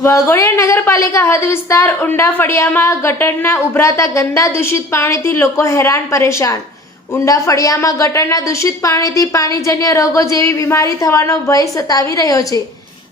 વાઘોડિયા નગરપાલિકા હદ વિસ્તાર ઊંડા ફળિયામાં ગટરના ઉભરાતા ગંદા દૂષિત પાણીથી લોકો હેરાન પરેશાન. ઊંડા ફળિયામાં ગટરના દૂષિત પાણીથી પાણીજન્ય રોગો જેવી બીમારી થવાનો ભય સતાવી રહ્યો છે.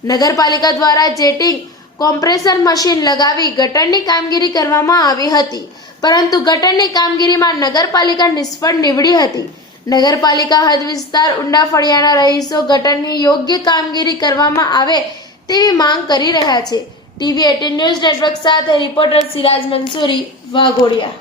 નગરપાલિકા દ્વારા જેટિંગ કોમ્પ્રેસર મશીન લગાવી ગટરની કામગીરી કરવામાં આવી હતી. પરંતુ ગટરની કામગીરીમાં નગરપાલિકા નિષ્ફળ નીવડી હતી. નગરપાલિકા હદ વિસ્તાર ઊંડા ફળિયાના રહીશો ગટરની યોગ્ય કામગીરી કરવામાં આવે તેવી માંગ કરી રહ્યા છે. ટીવી એટીન ન્યૂઝ નેટવર્ક સાથે રિપોર્ટર સિરાજ મંસૂરી, વાઘોડિયા.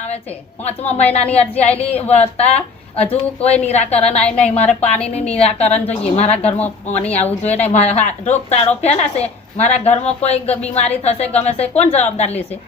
આવે છે. પાંચમા મહિનાની અરજી આવેલી વળતા હજુ કોઈ નિરાકરણ આવી નહીં. મારે પાણીનું નિરાકરણ જોઈએ. મારા ઘરમાં પાણી આવવું જોઈએ નહીં મારા રોગચાળો ફેલાશે. મારા ઘરમાં કોઈ બીમારી થશે, ગમે છે કોણ જવાબદાર લેશે?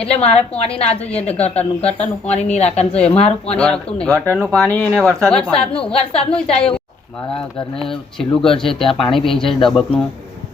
એટલે મારે પાણી ના જોઈએ ને ગટરનું ગટરનું પાણી નિરાકરણ જોઈએ. મારું પાણી આવતું નહીં. ગટરનું પાણી અને વરસાદનું વરસાદનું વરસાદનું જાય એવું. મારા ઘરને છેલ્લું ઘર છે ત્યાં પાણી પી છે ડબકનું.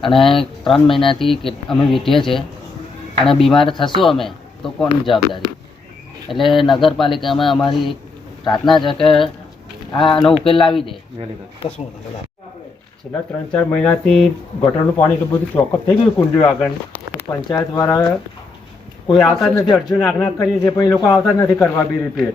અને ત્રણ મહિનાથી અમે વીઠીએ છીએ. અને બીમાર થશું અમે તો કોની જવાબદારી? એટલે નગરપાલિકામાં અમારી એક પ્રાર્થના છે કે આનો ઉકેલ લાવી દે. છેલ્લા ત્રણ ચાર મહિનાથી ગટરનું પાણી એટલું બધું ચોકઅપ થઈ ગયું કુંડીઓ આગળ. પંચાયત દ્વારા કોઈ આવતા જ નથી, અર્જુન આજ્ઞા કરીએ છીએ, પણ એ લોકો આવતા જ નથી કરવા બી રિપેર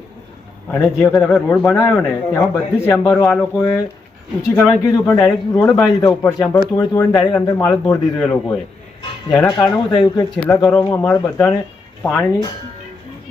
અને જે વખત આપણે રોડ બનાવ્યો ને તેમાં બધી ચેમ્બરો આ લોકોએ ઊંચી કરવાની કીધું, પણ ડાયરેક્ટ રોડ બાંધી દીધા ઉપર. ચેમ્બર તોડી તોડીને ડાયરેક્ટ અંદર માલ ભરી દીધું એ લોકોએ. જેના કારણે શું થયું કે છેલ્લા ઘરોમાં અમારે બધાને પાણીની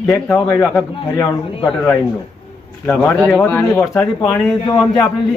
બેગ થવા માંડ્યું આખા ફરિયાનું ગટર લાઈનનું. એટલે અમારે તો રહેવાતું વરસાદી પાણી તો આમ જે આપણે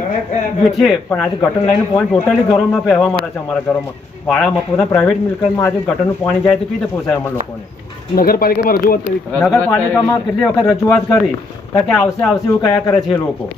વેઠીએ, પણ આજે ગટર લાઈનનું પાણી ટોટલી ઘરોમાં પહેવા મળે છે અમારા ઘરોમાં. વાળામાં પોતાના પ્રાઇવેટ મિલકતમાં આજે ગટરનું પાણી જાય તો કઈ રીતે પોસાય અમારા લોકોને? નગરપાલિકામાં રજૂઆત કરી. નગરપાલિકામાં કેટલી વખત રજૂઆત કરી? કે આવશે આવશે એવું કયા કરે છે એ લોકો?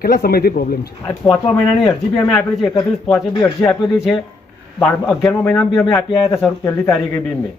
કેટલા સમયથી પ્રોબ્લેમ છે? આ પાંચમા મહિનાની અરજી બી અમે આપેલી છે એકત્રીસ પાંચે બી અરજી આપેલી છે. બાર અગિયારમા મહિનામાં બી અમે આપી આવ્યા હતા શરૂ પહેલી તારીખે બી મેં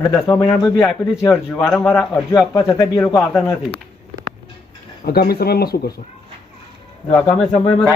અને દસમા મહિનામાં બી આપેલી છે અરજી વારંવાર અરજીઓ આપવા છતાં બી એ લોકો આવતા નથી. આગામી સમયમાં શું કરશો? આગામી સમયમાં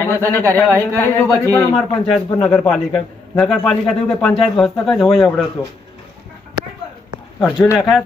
અમારી પંચાયત પર નગરપાલિકા નગરપાલિકા તો કે પંચાયત હસ્તક જ હોય આવડે તો. અરજીઓ લખાય